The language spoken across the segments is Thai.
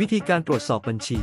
วิธีการตรวจสอบบัญชี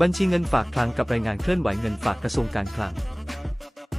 บัญชีเงินฝากคลังกับรายงานเคลื่อนไหวเงินฝากกระทรวงการคลัง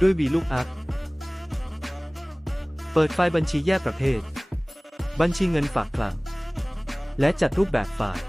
ด้วย VLOOKUP เปิดไฟล์บัญชีแยกประเภท บัญชีเงินฝากคลัง และจัดรูปแบบไฟล์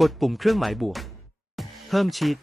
กดปุ่มเครื่องหมายบวก เพิ่มชีต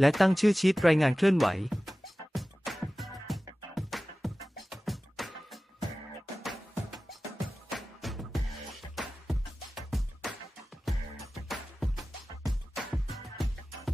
และตั้งชื่อชีตรายงานเคลื่อนไหว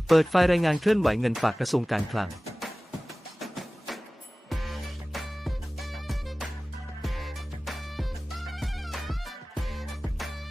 เปิดไฟล์รายงานเคลื่อนไหวเงินฝากกระทรวงการคลัง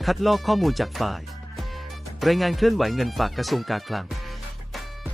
คัดลอกข้อมูลจากไฟล์ รายงานเคลื่อนไหวเงินฝากกระทรวงการคลัง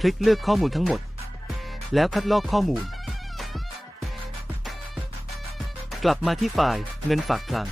คลิกเลือกข้อมูลทั้งหมด แล้วคัดลอกข้อมูล กลับมาที่ไฟล์เงินฝากคลัง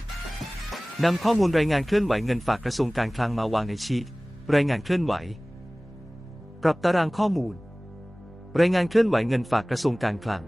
นำข้อมูลรายงานเคลื่อนไหวเงินฝากกระทรวงการคลังมาวางในชีตรายงานเคลื่อนไหว ปรับตารางข้อมูล รายงานเคลื่อนไหวเงินฝากกระทรวงการคลัง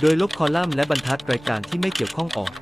โดยลบคอลัมน์และบรรทัดรายการที่ไม่เกี่ยวข้องออก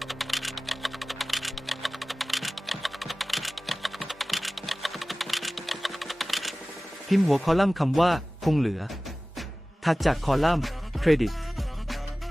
พิมพ์หัวคอลัมน์คำว่า คงเหลือ ถัดจากคอลัมน์เครดิต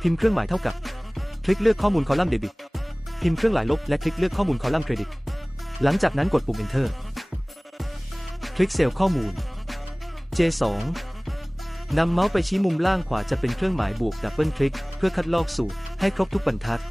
พิมพ์เครื่องหมายเท่ากับ คลิกเลือกข้อมูลคอลัมน์เดบิต พิมพ์เครื่องหมายลบและคลิกเลือกข้อมูลคอลัมน์เครดิต หลังจากนั้นกดปุ่ม Enter คลิกเซลล์ข้อมูล J2 นำเมาส์ไปชี้มุมล่างขวาจะเป็นเครื่องหมายบวกดับเบิลคลิก เพื่อคัดลอกสูตรให้ครบทุกบรรทัด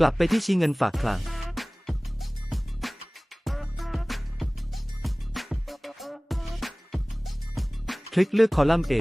กลับไปที่ชี้เงินฝากคลัง ลิกเลือกคอลัมน์ A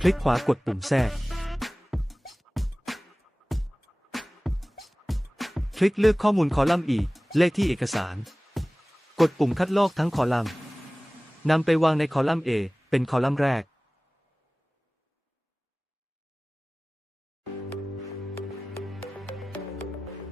คลิกขวากดปุ่มแทรก คลิกเลือกข้อมูลคอลัมน์ E เลขที่เอกสาร กดปุ่มคัดลอกทั้งคอลัมน์นำไปวางในคอลัมน์ A เป็นคอลัมน์แรก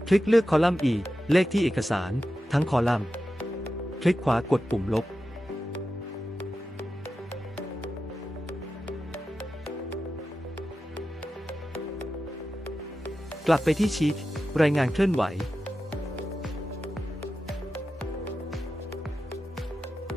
คลิกเลือกคอลัมน์ E เลขที่เอกสาร ทั้งคอลัมน์ คลิกขวากดปุ่มลบ กลับไปที่ชีตรายงานเคลื่อนไหว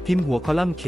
พิมพ์หัวคอลัมน์ K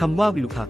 คำว่าวิลุคัก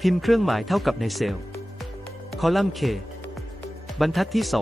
พิมพ์เครื่องหมายเท่ากับในเซลล์ คอลัมน์ K บรรทัดที่2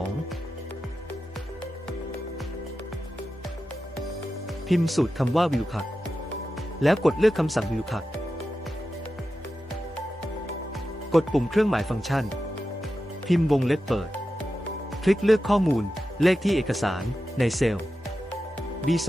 พิมพ์สูตรคำว่าวิลคักแล้วกดเลือกคำสั่งวิลคักกดปุ่มเครื่องหมายฟังก์ชัน พิมพ์วงเล็บเปิด คลิกเลือกข้อมูล เลขที่เอกสาร ในเซลล์ B2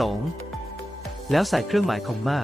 แล้วใส่เครื่องหมายคอมมา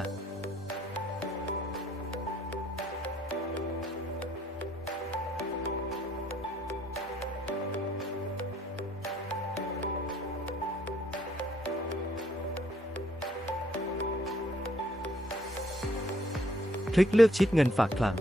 ลิกเลือกชิดเงินฝากคลัง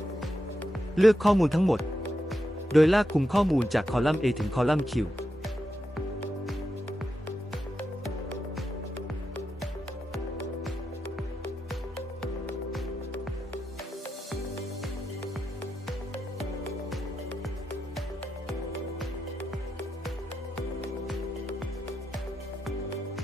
เลือกข้อมูลทั้งหมด โดยลากคุมข้อมูลจากคอลัมน์ A ถึงคอลัมน์ Q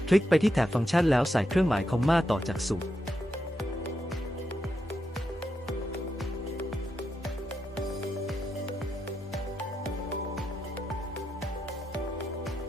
คลิกไปที่แถบฟังก์ชันแล้วใส่เครื่องหมายคอมมาต่อจากสูตร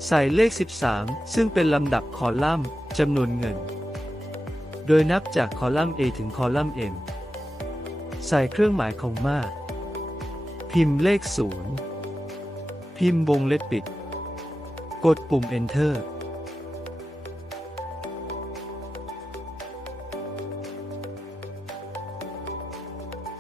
ใส่เลข 13 ซึ่งเป็นลำดับคอลัมน์จำนวนเงิน โดยนับจากคอลัมน์ A ถึงคอลัมน์ M ใส่เครื่องหมายคอมมาพิมพ์เลข 0 พิมพ์วงเล็บปิด กดปุ่ม Enter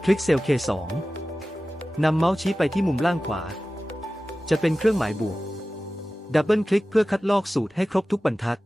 คลิกเซลล์ K2 นำเมาส์ชี้ไปที่มุมล่างขวา จะเป็นเครื่องหมายบวก ดับเบิลคลิกเพื่อคัดลอกสูตรให้ครบทุกบรรทัด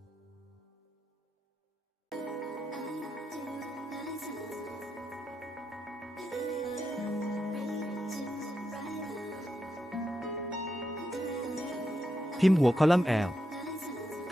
พิมพ์หัวคอลัมน์แอล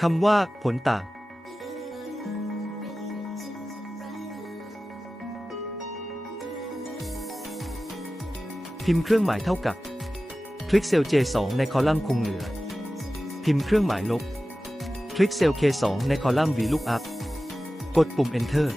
คำว่า ผลต่าง พิมพ์เครื่องหมายเท่ากับ คลิกเซลล์ J2 ในคอลัมน์คงเหลือ พิมพ์เครื่องหมายลบ คลิกเซลล์ K2 ในคอลัมน์ VLOOKUP กดปุ่ม Enter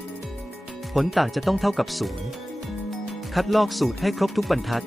ผลต่างจะต้องเท่ากับ 0 คัดลอกสูตรให้ครบทุกบรรทัด